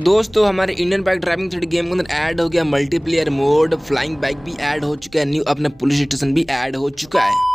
तो दोस्तों, हमारे Indian bike driving three game के अंदर ऐड हो गया मल्टीप्लेयर मोड फ्लाइंग बाइक भी ऐड हो चुका है न्यू अपना पुलिस स्टेशन भी ऐड हो चुका है।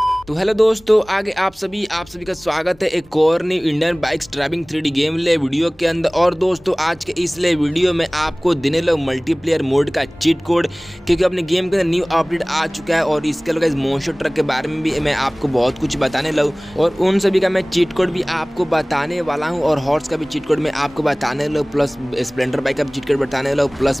तो हेलो दोस्तों, आगे आप सभी आप सभी का स्वागत है एक और new Indian bikes driving three game ले वीडियो के अंदर। और दोस्तों, आज के इस ले वीडियो में आपको देने लो मल्टीप्लेयर मोड का चीट कोड क्योंकि अपने गेम के अंदर न्यू अपडेट आ चुका है और इसके अलावा मोशन ट्रक के बारे में भी मैं आपको बहुत कुछ बताने लगूँ और उन सभी का मैं चीट कोड भी आपको बताने वाला हूँ और हॉर्स का भी चीट कोड मैं आपको बताने लूँ प्लस स्प्लेंडर बाइक का भी चीट कोड बताने वाला हूँ प्लस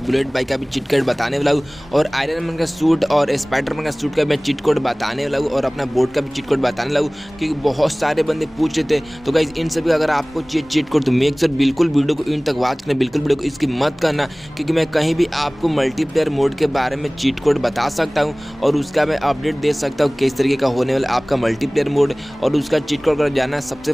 बुलेट बाइक का भी चीट कोड बताने वाला हूँ। और आयरन मैन का सूट और स्पाइडर मैन का सूट का मैं चीट कोड बताने वाला और अपना बोर्ड का भी चीट बताने लूँ क्योंकि बहुत सारे बंदे पूछ रहे थे। तो गाइज़ इन सभी अगर आपको चाहिए चीट कोड तो मेक श्योर बिल्कुल वीडियो को इन तक वॉच करना, बिल्कुल वीडियो को इसकी मत करना, क्योंकि मैं कहीं भी आपको मल्टीप्लेयर मोड के बारे में चीट कोड बता सकता हूँ और उसका मैं अपडेट दे सकता हूँ किस तरीके का होने वाला आपका मल्टीप्लेयर मोड और उसका चीट कोड अगर जाना सबसे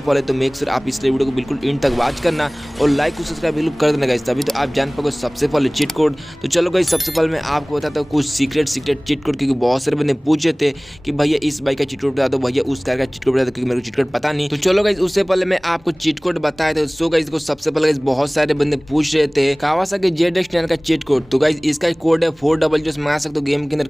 पहले तो मेक श्योर आप इसलिए वीडियो को बिल्कुल इन तक वॉच करना और लाइक को सब्सक्राइब बिल्कुल कर देना गाइज़ तभी तो आप जान पाओगे सबसे पहले चीट कोड तो चलो गई सबसे पहले मैं आपको बताता हूँ कुछ सीक्रेट सीक्रेट चीट कोड क्योंकि बहुत सारे बंदे पूछे थे कि भैया इस बाइक का चीट कोड बता दो भैया, उस कार का चीट कोड बता दो, क्योंकि मेरे को चीट कोड पता नहीं। तो चलो गाइज़ उससे पहले मैं आपको चीट कोड बताया था। सो को सबसे पहले बहुत सारे बंदे पूछ रहे थे कावासा के जेड एक्स का चीट कोड तो गाइज़ इसका कोड है फोर डबल जो मंगा सकते हो गेम के अंदर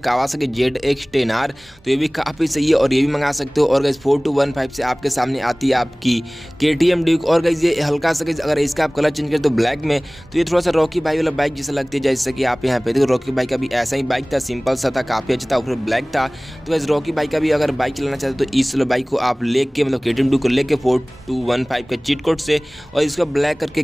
कावासा के जेड एक्स तो ये भी काफ़ी सही है और ये भी मंगा सकते हो। और guys four two one five से आपके सामने आती है आपकी के टी एम ड्यूक और गाइज़ ये हल्का सा अगर इसका आप कलर चेंज करें तो ब्लैक में तो ये थोड़ा सा रॉकी बाइक वाला बाइक जैसा लगती है, जैसे कि आप यहाँ पे देखो रॉकी बाइक का भी ऐसा ही बाइक था सिंपल सा था, काफ़ी अच्छा था, ऊपर ब्लैक था। तो गाइज़ रॉकी बाइक का भी अगर बाइक चलाना चाहते तो इस बाइक को आप लेके मतलब के टी को लेके फोर टू वन फाइव के चीट कोड से और इसको ब्लैक करके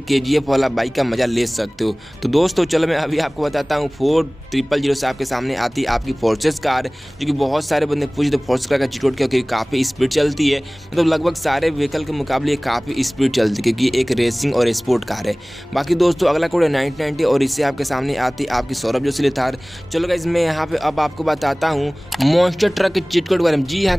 केजीएफ वाला बाइक का मज़ा ले सकते हो। तो दोस्तों, चलो मैं अभी आपको बताता हूँ फोर ट्रिपल ज़ीरो से आपके सामने आती है आपकी फोर्सेस कार जो कि बहुत सारे बंदे पूछते फोर्स कार का चीट कोड क्योंकि काफ़ी स्पीड चलती है। मतलब लगभग सारे व्हीकल के मुकाबले काफ़ी स्पीड चलती है, क्योंकि एक रेसिंग और स्पोर्ट कार है। बाकी दोस्तों, अगला कोड है नाइनटी और इससे आपके सामने आती है आपकी सौरभ जोशी थार चलो गाइज़ मैं यहाँ पे अब आपको बताता हूँ मॉन्स्टर ट्रक के चीट कोड के बारे में। जी हाँ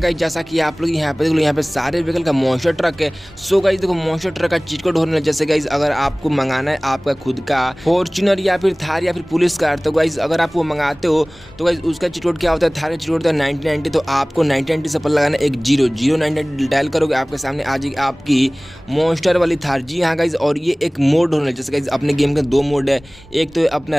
गाइज़ जैसा कि आप लोग यहाँ पे देख लो, यहाँ पे सारे व्हीकल का मॉन्स्टर ट्रक है। सो गाइज़ देखो मॉन्स्टर ट्रक का चीट कोड होने जैसे गाइज़ अगर आपको मंगाना है आपका खुद का फॉर्चुनर या फिर थार या फिर पुलिस कार तो गाइज़ अगर आप वो मंगाते हो तो गाइज़ उसका चीट क्या होता है? थार का चीट होता है नाइनटी तो आपको नाइनटी नाइनटी से पर लगाना एक ज़ीरो ज़ीरो नाइनटी डायल करोगे, आपके सामने आ जाएगी आपकी मॉन्स्टर वाली थार। जी हाँ गाइज़ और ये एक मोड होने जैसे गाइज़ अपने गेम के दो मोड है। एक तो अपना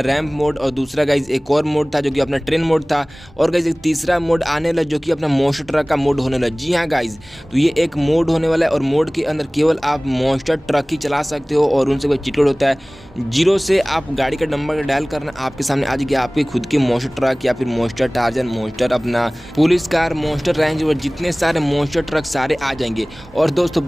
रैम्प मोड और दूसरा गाइज़ एक और मोड था जो कि अपना ट्रेन मोड था। और गाइज़ एक तीसरा मोड आने वाला जो कि अपना मॉन्स्टर ट्रक का मोड होने वाला जी हाँ गाइज़ तो ये एक मोड होने वाला है और मोड के अंदर केवल आप मॉन्स्टर ट्रक ही चला सकते हो और उनसे कोई चीट कोड होता है। ज़ीरो से आप गाड़ी का नंबर डायल करना आपके सामने आ जाएगी, आपके खुद के मोस्टर ट्रक या फिर मोस्टर टार्जन मोस्टर अपना पुलिस कार मोस्टर रेंज और जितने सारे मोस्टर ट्रक सारे आ जाएँगे। और दोस्तों,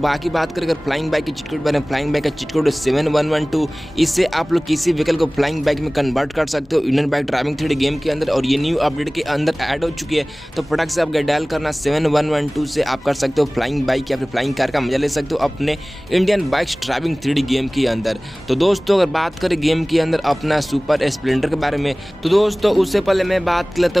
बाकी बात करें, अगर फ्लाइंग बाइक की चिटकोड बने फ्लाइंग बाइक का cheat code seven one one two इससे आप लोग किसी व्हीकल को फ्लाइंग बाइक में कन्वर्ट कर सकते हो Indian bike driving three game के अंदर और ये न्यू अपडेट के अंदर ऐड हो चुकी है। तो प्रोडक्ट से आप डायल करना सेवन वन वन टू से आप कर सकते हो फ्लाइंग बाइक या फिर फ्लाइंग कार का मज़ा ले सकते हो अपने Indian bikes driving three game के अंदर। तो दोस्तों, अगर बात करें गेम के अंदर अपना सुपर स्प्लेंडर के बारे में तो दोस्तों, उससे पहले मैं बात कर लेता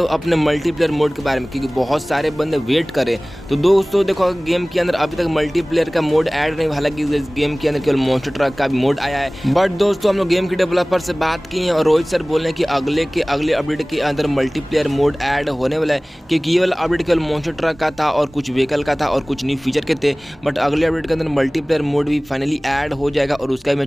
हूँ अपने मल्टीप्लेयर मोड के बारे में, क्योंकि बहुत सारे बंदे वेट करें तो दोस्तों, देखो गेम के अंदर अभी तक मल्टीप्लेयर का मोड ऐड नहीं, हालाँकि इस गेम के अंदर केवल मोस्टर ट्रक का भी मोड आया है। बट दोस्तों, हम लोग गेम के डेवलपर से बात की है और रोहित सर बोल हैं कि अगले के, अगले अपडेट के अंदर मल्टीप्लेयर मोड ऐड होने वाला है, क्योंकि ये वाला अपडेट केवल मोस्टर ट्रक का था और कुछ व्हीकल का था और कुछ न्यू फीचर के थे बट अगले अपडेट के अंदर मल्टीप्लेयर मोड भी फाइनली ऐड हो जाएगा और उसका मैं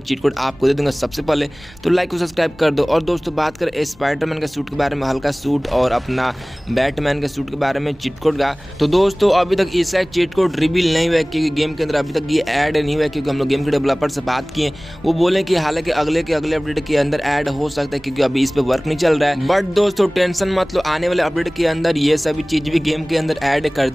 चीट कोड आपको दे दूँगा सबसे पहले। तो लाइक को सब्सक्राइब कर दो। और दोस्तों, बात करें स्पाइडरमैन का सूट के बारे में, हल्का सूट और अपना बैटमैन के सूट के बारे में चीट कोड का। तो दोस्तों, अभी तक इसका चीट कोड रिवील नहीं हुआ क्योंकि गेम के अंदर अभी तक ये ऐड नहीं हुआ क्योंकि हम लोग गेम के डेवलपर से बात किए वो बोले कि हालाँकि अगले के अगले अपडेट के अंदर ऐड हो सकता है, क्योंकि अभी इस पर वर्क नहीं चल रहा है। बट दोस्तों टेंशन मत लो, आने वाले अपडेट के अंदर ये सभी चीज़ भी गेम के अंदर ऐड कर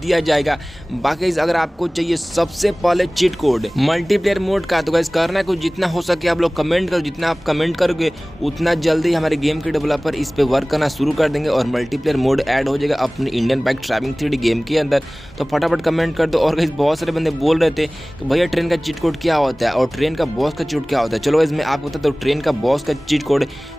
दिया जाएगा। बाकी अगर आपको चाहिए सबसे पहले चीट कोड मल्टीप्लेयर मोड का तो गाइस करना कुछ जितना हो सके आप लोग कमेंट करो, जितना आप कमेंट करोगे, उतना जल्दी हमारे गेम के डेवलपर इस पर वर्क करना शुरू कर देंगे और मल्टीप्लेयर मोड ऐड हो जाएगा अपने Indian bike driving three game के अंदर। तो फटाफट कमेंट कर दो। और गाइस बहुत सारे बंदे बोल रहे थे कि भैया ट्रेन का चीट कोड क्या होता है और ट्रेन का बॉस का चीट क्या होता है? चलो गाइस मैं आपको बताता हूँ ट्रेन का बॉस का चीट कोड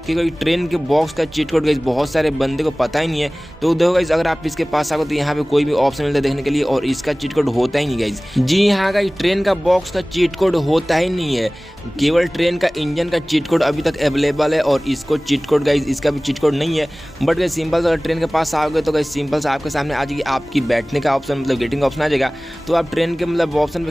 क्योंकि ट्रेन के बॉक्स का चीट कोड गाइस बहुत सारे बंदे को पता ही नहीं है। तो देखो गाइस अगर आप इसके पास आओ तो यहाँ पे कोई भी ऑप्शन मिलता देखने के लिए और इसका चीट कोड होता ही नहीं गाइज़ जी हाँ गाइज़ ट्रेन का बॉक्स का चीट कोड होता ही नहीं है। केवल ट्रेन का इंजन का चीट कोड अभी तक अवेलेबल है और इसको चीट कोड गाइज़ इसका भी चीट कोड नहीं है। बट गई सिंपल अगर ट्रेन के पास आओगे तो गाइज़ सिंपल से आपके सामने आ जाएगी आपकी बैठने का ऑप्शन मतलब गेटिंग ऑप्शन आ जाएगा। तो आप ट्रेन के मतलब ऑप्शन पर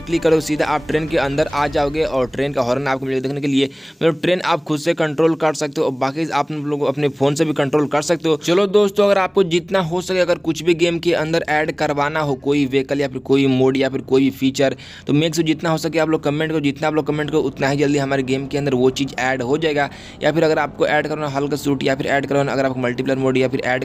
क्लिक करोगे सीधा आप ट्रेन के अंदर आ जाओगे और ट्रेन का हॉर्न आपको मिलेगा देखने के लिए। मतलब ट्रेन आप खुद से कंट्रोल कर सकते हो बाकी आप लोग अपने फ़ोन से भी कंट्रोल कर सकते हो। चलो दोस्तों, अगर आपको जितना हो सके, अगर कुछ भी गेम के अंदर ऐड करवाना हो, कोई व्हीकल या फिर कोई मोड या फिर कोई भी फीचर तो मेक्स जितना हो सके आप लोग कमेंट करो, जितना आप लोग कमेंट करो, उतना ही जल्दी हमारे गेम के अंदर वो चीज़ ऐड हो जाएगा। या फिर अगर आपको ऐड करवाना हल्का सूट या फिर ऐड करवाना अगर आपको मल्टीप्लेयर मोड या फिर ऐड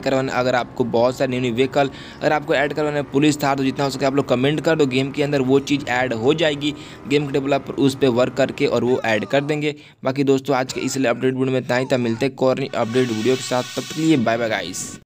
करवाना अगर आपको बहुत सारे न्यू न्यू व्हीकल अगर आपको ऐड करवाना पुलिस था तो जितना हो सके आप लोग कमेंट कर दो गेम के अंदर वो चीज़ ऐड हो जाएगी। गेम के डेवलपर उस पर वर्क करके और वो ऐड कर देंगे। बाकी दोस्तों, आज के इसलिए अपडेट वीडियो में इतना ही था। मिलते हैं अपडेट वीडियो के साथ। तब तक लिए बाय बाय गाइस